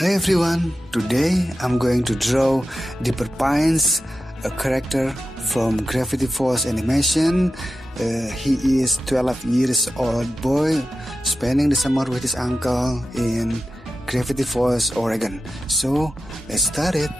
Hi everyone, today I'm going to draw Dipper Pines, a character from Gravity Falls animation. Uh, he is 12 years old boy spending the summer with his uncle in Gravity Falls, Oregon. So let's start it.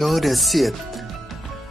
So that's it.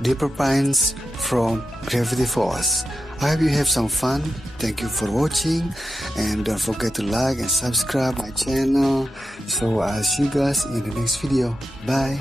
Dipper Pines from Gravity Falls. I hope you have some fun. Thank you for watching and don't forget to like and subscribe my channel. So I'll see you guys in the next video. Bye.